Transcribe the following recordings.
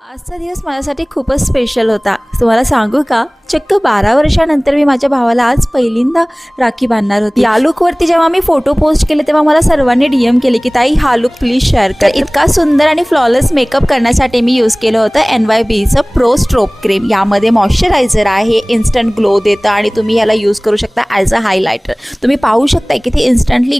आजचा दिवस माझ्यासाठी खूपच स्पेशल होता. तुम्हाला सांगू का? चक्क बारा वर्षानंतर मी माझ्या भावाला आज पहिल्यांदा राखी बांधणार होती. या लुकवरती जेव्हा मी फोटो पोस्ट केले तेव्हा मला सर्वांनी डीएम केले की ताई हा लुक प्लीज शेअर कर. इतका सुंदर आणि फ्लॉलेस मेकअप करण्यासाठी मी यूज केलं होतं एन वाय बीचं प्रो स्ट्रोप क्रीम यामध्ये मॉइश्चरायझर आहे इन्स्टंट ग्लो देतं आणि तुम्ही याला यूज करू शकता ॲज अ हायलायटर तुम्ही पाहू शकता की ते इन्स्टंटली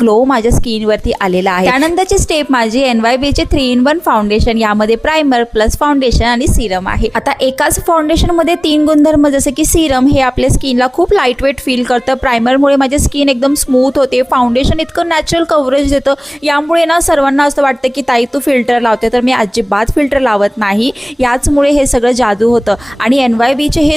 ग्लो माझ्या स्किनवरती आलेला आहे. त्यानंतरची स्टेप माझी एन वाय बीचे थ्री इन वन फाउंडेशन यामध्ये प्रायमर प्लस फाउंडेशन आणि सिरम आहे. आता एकाच फाउंडेशनमध्ये तीन गुणधर्म जसं की सिरम हे आपल्या स्किनला खूप लाइट वेट फील करतं प्रायमरमुळे माझी स्किन एकदम स्मूथ होते. फाउंडेशन इतकं नॅचरल कव्हरेज देतं. यामुळे ना सर्वांना असं वाटतं की ताई तू फिल्टर लावते तर मी अजिबात फिल्टर लावत नाही. याचमुळे हे सगळं जादू होतं. आणि एन वाय बीचे हे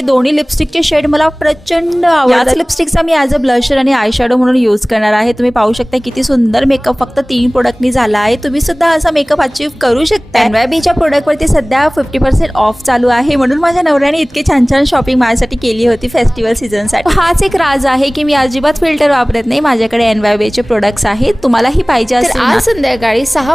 दोन्ही लिपस्टिकचे शेड मला प्रचंड आवडतात. लिपस्टिकचा मी ॲज अ ब्लशर आणि आय शॅडो म्हणून यूज करणार आहे. तुम्ही पाहू शकता किती सुंदर मेकअप फक्त तीन प्रोडक्टनी झाला आहे. तुम्ही सुद्धा असा मेकअप अचीव करू शकता. एन वाय बीच्या प्रोडक्टवरती सध्या फिफ्टी पर्सेंट ऑफ चालू आहे. म्हणून माझ्या नवऱ्याने इतके छान छान शॉपिंग माझ्यासाठी केली होती फेस्टिवल सीझनसाठी हाच एक राज आहे की मी अजिबात फिल्टर वापरत नाही. माझ्याकडे एन वाय बीचे प्रोडक्ट्स आहेत. तुम्हालाही पाहिजे असेल आज संध्याकाळी सहा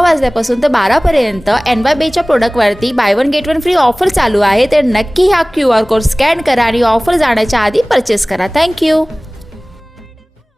वाजल्यापासून तर बारापर्यंत एन वाय बीच्या प्रोडक्टवरती buy one get one free offer चालू आहे. तर नक्की हा क्यू आर कोड स्कॅन करा आणि ऑफर जाण्याच्या आधी परचेस करा. थँक्यू